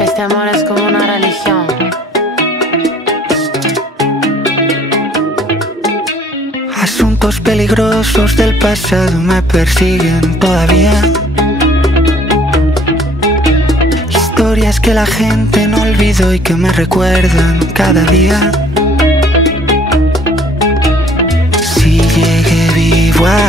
Este amor es como una religión. Asuntos peligrosos del pasado me persiguen todavía. Historias que la gente no olvidó y que me recuerdan cada día.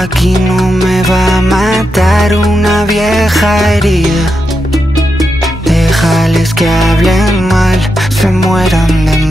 Aquí no me va a matar una vieja herida. Déjales que hablen mal, se mueran de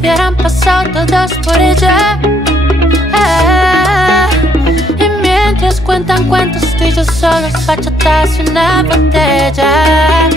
hubieran pasado todos por ella. Ah, y mientras cuentan cuentos, tú y yo solos bachatas y una botella.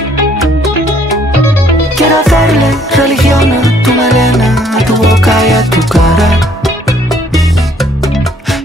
quiero hacerle religión a tu melena, a tu boca y a tu cara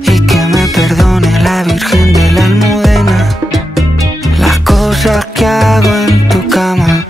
Y que me perdone la Virgen de la Almudena Las cosas que hago en tu cama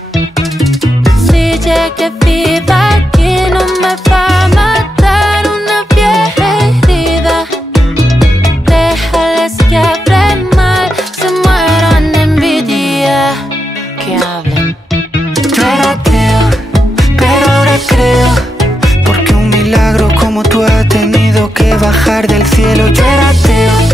Si llegué viva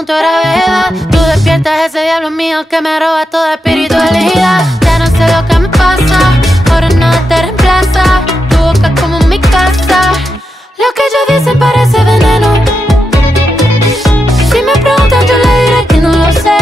punto era verdad. Tú despiertas ese diablo mío que me roba toda espiritualidad. Ya no sé lo que me pasa, ahora nada te reemplaza. Tu boca como mi casa. Lo que ellos dicen parece veneno. Si me preguntan, yo le diré que no lo sé.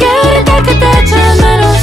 Quiero gritar que te echo de menos.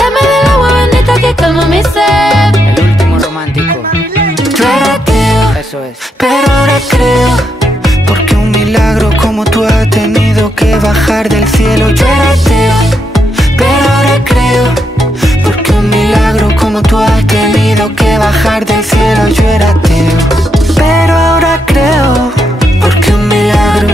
Dame del agua bendita que calma mi sed. El último romántico. Tú eres tío, Eso es. Pero ahora que